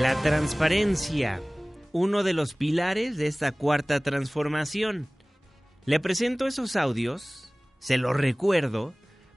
La transparencia, uno de los pilares de esta cuarta transformación. Le presento esos audios, se los recuerdo,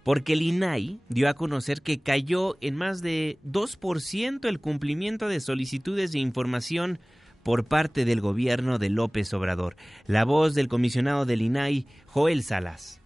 porque el INAI dio a conocer que cayó en más de 2% el cumplimiento de solicitudes de información por parte del gobierno de López Obrador. La voz del comisionado del INAI, Joel Salas.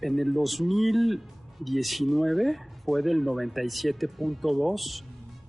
En el 2019 fue del 97.2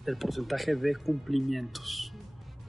el porcentaje de cumplimientos.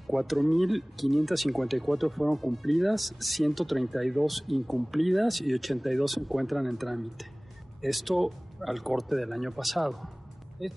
4.554 fueron cumplidas, 132 incumplidas y 82 se encuentran en trámite. Esto al corte del año pasado.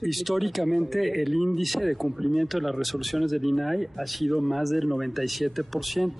Históricamente, el índice de cumplimiento de las resoluciones del INAI ha sido más del 97%.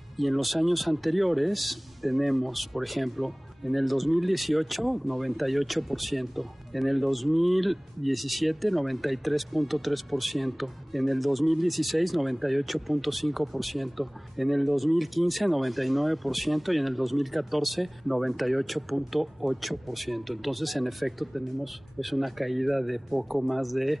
Y en los años anteriores tenemos, por ejemplo, en el 2018, 98%. En el 2017, 93.3%. En el 2016, 98.5%. En el 2015, 99%. Y en el 2014, 98.8%. Entonces, en efecto, tenemos pues, una caída de poco más de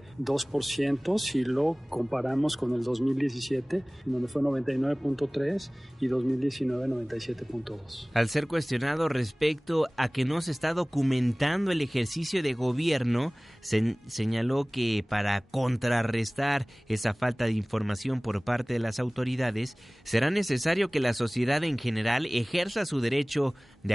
2% si lo comparamos con el 2017, en donde fue 99.3 y 2019, 97.2. Al ser cuestionado respecto a que no se está documentando el ejercicio de gobierno, se señaló que para contrarrestar esa falta de información por parte de las autoridades, será necesario que la sociedad en general ejerza su derecho de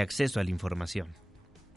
acceso a la información.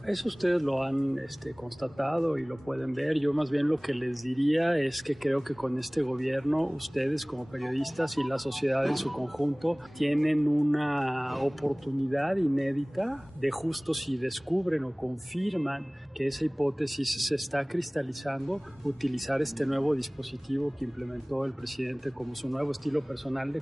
Eso ustedes lo han este, constatado y lo pueden ver. Yo más bien lo que les diría es que creo que con este gobierno ustedes como periodistas y la sociedad en su conjunto tienen una oportunidad inédita de justo si descubren o confirman que esa hipótesis se está cristalizando, utilizar este nuevo dispositivo que implementó el presidente como su nuevo estilo personal de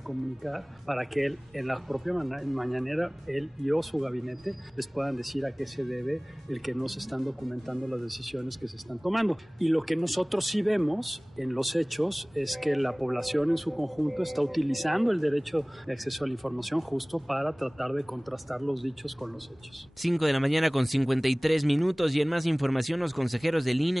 comunicar para que él en la propia mañanera, él y o su gabinete les puedan decir a qué se debe el que no se están documentando las decisiones que se están tomando. Y lo que nosotros sí vemos en los hechos es que la población en su conjunto está utilizando el derecho de acceso a la información justo para tratar de contrastar los dichos con los hechos. 5 de la mañana con 53 minutos y en más información los consejeros del INE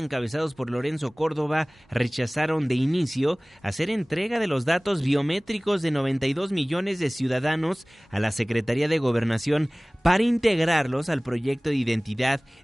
encabezados por Lorenzo Córdoba rechazaron de inicio hacer entrega de los datos biométricos de 92 millones de ciudadanos a la Secretaría de Gobernación para integrarlos al proyecto de identidad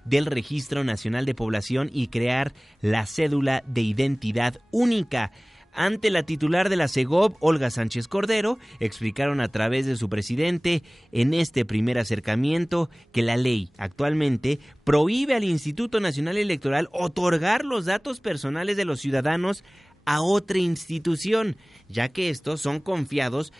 del Registro Nacional de Población y crear la cédula de identidad única. Ante la titular de la CEGOB, Olga Sánchez Cordero, explicaron a través de su presidente en este primer acercamiento que la ley actualmente prohíbe al Instituto Nacional Electoral otorgar los datos personales de los ciudadanos a otra institución, ya que estos son confiados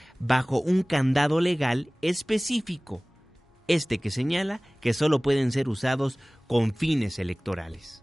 bajo un candado legal específico este que señala que solo pueden ser usados con fines electorales.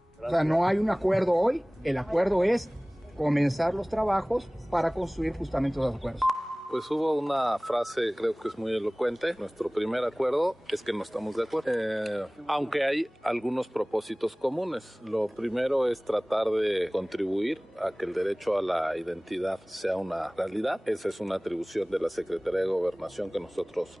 O sea, no hay un acuerdo hoy, el acuerdo es comenzar los trabajos para construir justamente los acuerdos. Pues hubo una frase, creo que es muy elocuente. Nuestro primer acuerdo es que no estamos de acuerdo. Eh, aunque hay algunos propósitos comunes. Lo primero es tratar de contribuir a que el derecho a la identidad sea una realidad. Esa es una atribución de la Secretaría de Gobernación que nosotros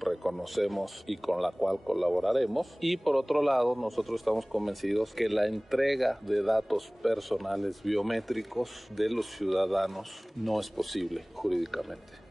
reconocemos y con la cual colaboraremos. Y por otro lado, nosotros estamos convencidos que la entrega de datos personales biométricos de los ciudadanos no es posible jurídicamente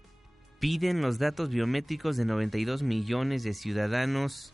piden los datos biométricos de 92 millones de ciudadanos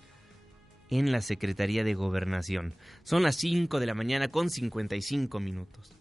en la Secretaría de Gobernación. Son las 5 de la mañana con 55 minutos.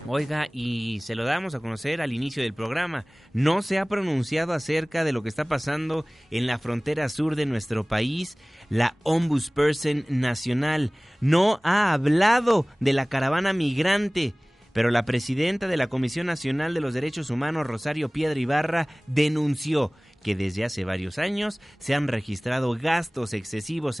Oiga, y se lo damos a conocer al inicio del programa. No se ha pronunciado acerca de lo que está pasando en la frontera sur de nuestro país. La Ombudsperson Nacional no ha hablado de la caravana migrante. Pero la presidenta de la Comisión Nacional de los Derechos Humanos, Rosario Piedra Ibarra, denunció que desde hace varios años se han registrado gastos excesivos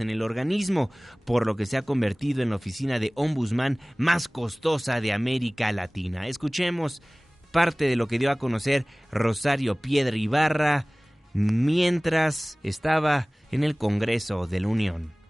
en el organismo, por lo que se ha convertido en la oficina de ombudsman más costosa de América Latina. Escuchemos parte de lo que dio a conocer Rosario Piedra Ibarra mientras estaba en el Congreso de la Unión.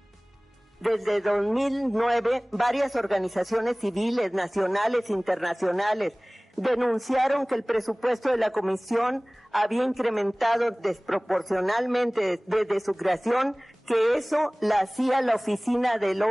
Desde 2009, varias organizaciones civiles, nacionales e internacionales, denunciaron que el presupuesto de la Comisión había incrementado desproporcionalmente desde su creación, que eso la hacía la oficina del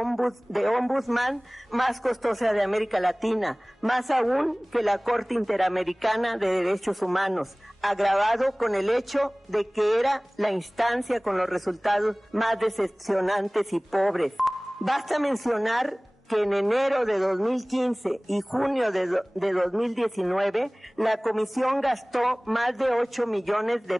de Ombudsman más costosa de América Latina, más aún que la Corte Interamericana de Derechos Humanos, agravado con el hecho de que era la instancia con los resultados más decepcionantes y pobres. Basta mencionar que en enero de 2015 y junio de, 2019 la comisión gastó más de 8 millones de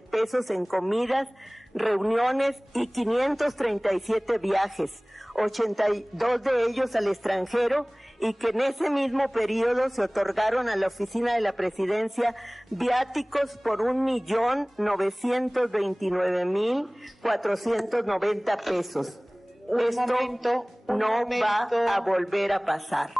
pesos en comidas, reuniones y 537 viajes, 82 de ellos al extranjero y que en ese mismo periodo se otorgaron a la oficina de la presidencia viáticos por un millón novecientos veintinueve mil cuatrocientos noventa pesos esto no va a volver a pasar.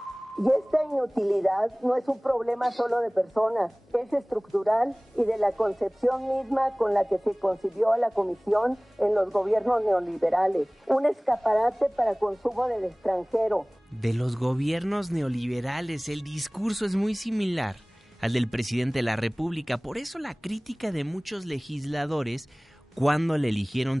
Y esta inutilidad no es un problema solo de personas, es estructural y de la concepción misma con la que se concibió la Comisión en los gobiernos neoliberales. Un escaparate para consumo del extranjero. De los gobiernos neoliberales, el discurso es muy similar al del presidente de la República. Por eso la crítica de muchos legisladores cuando le eligieron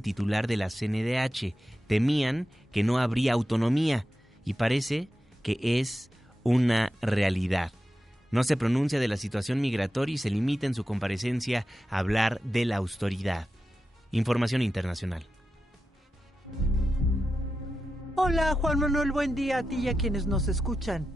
titular de la CNDH. Temían que no habría autonomía y parece que es una realidad. No se pronuncia de la situación migratoria y se limita en su comparecencia a hablar de la autoridad. Información internacional. Hola Juan Manuel, buen día a ti y a quienes nos escuchan.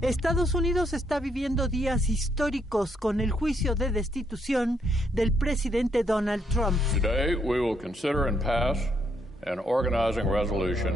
Estados Unidos está viviendo días históricos con el juicio de destitución del presidente Donald Trump. Today we will consider and pass an organizing resolution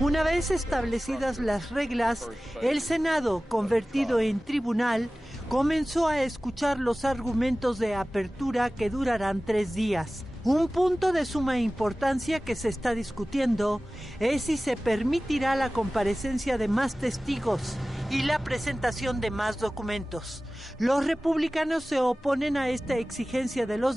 una vez establecidas las reglas, el Senado, convertido en tribunal, comenzó a escuchar los argumentos de apertura que durarán tres días. Un punto de suma importancia que se está discutiendo es si se permitirá la comparecencia de más testigos y la presentación de más documentos. Los republicanos se oponen a esta exigencia de los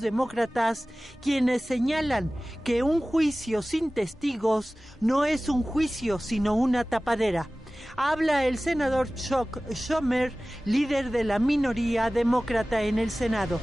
demócratas, quienes señalan que un juicio sin testigos no es un juicio, sino una tapadera. Habla el senador Chuck Schumer, líder de la minoría demócrata en el Senado.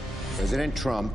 Trump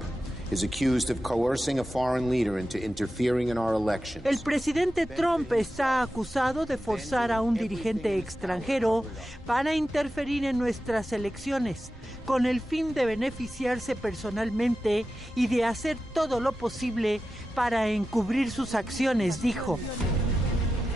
el presidente Trump está acusado de forzar a un dirigente extranjero para interferir en nuestras elecciones con el fin de beneficiarse personalmente y de hacer todo lo posible para encubrir sus acciones, dijo.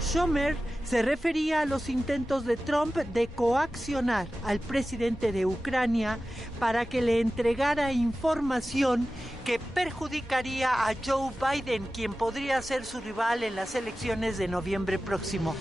Schumer se refería a los intentos de Trump de coaccionar al presidente de Ucrania para que le entregara información que perjudicaría a Joe Biden, quien podría ser su rival en las elecciones de noviembre próximo.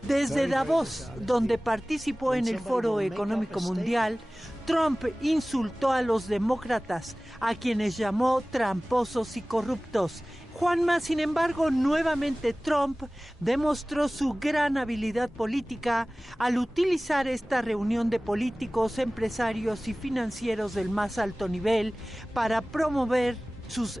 Desde Davos, donde participó en el Foro Económico Mundial, Trump insultó a los demócratas, a quienes llamó tramposos y corruptos Juanma, sin embargo, nuevamente Trump demostró su gran habilidad política al utilizar esta reunión de políticos, empresarios y financieros del más alto nivel para promover sus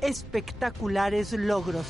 espectaculares logros.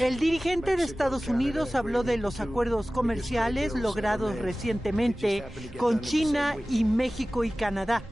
El dirigente de Estados Unidos habló de los acuerdos comerciales logrados recientemente con China y México y Canadá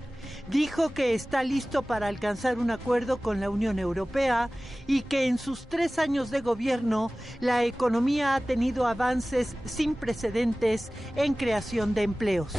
dijo que está listo para alcanzar un acuerdo con la Unión Europea y que en sus tres años de gobierno la economía ha tenido avances sin precedentes en creación de empleos.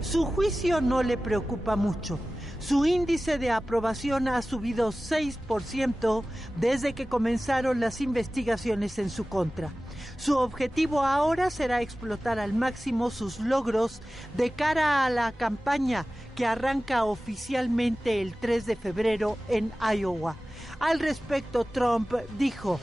Su juicio no le preocupa mucho. Su índice de aprobación ha subido 6% desde que comenzaron las investigaciones en su contra. Su objetivo ahora será explotar al máximo sus logros de cara a la campaña que arranca oficialmente el 3 de febrero en Iowa. Al respecto, Trump dijo,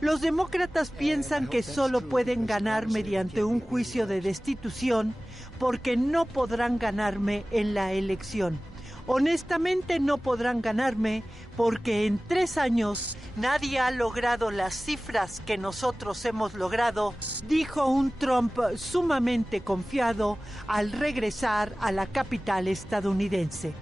los demócratas piensan que solo pueden ganar mediante un juicio de destitución porque no podrán ganarme en la elección. Honestamente no podrán ganarme porque en tres años nadie ha logrado las cifras que nosotros hemos logrado, dijo un Trump sumamente confiado al regresar a la capital estadounidense.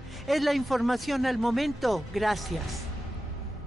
Es la información al momento. Gracias.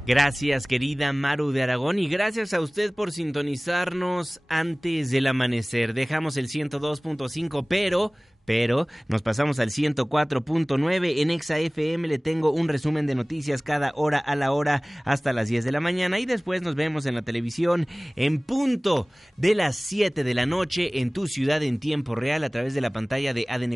Gracias, querida Maru de Aragón, y gracias a usted por sintonizarnos antes del amanecer. Dejamos el 102.5, pero pero nos pasamos al 104.9 en Exa FM. Le tengo un resumen de noticias cada hora a la hora hasta las 10 de la mañana y después nos vemos en la televisión en punto de las 7 de la noche en tu ciudad en tiempo real a través de la pantalla de ADN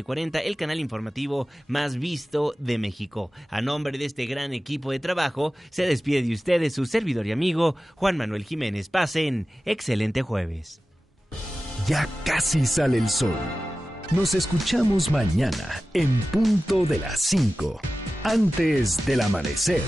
40, el canal informativo más visto de México. A nombre de este gran equipo de trabajo, se despide de ustedes su servidor y amigo Juan Manuel Jiménez. Pasen excelente jueves. Ya casi sale el sol. Nos escuchamos mañana en punto de las 5, antes del amanecer.